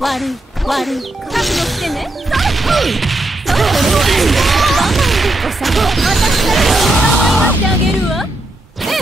悪い。悪い。覚悟しえ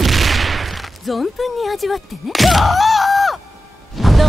存分に味わってねどう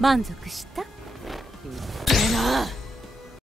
満足したえな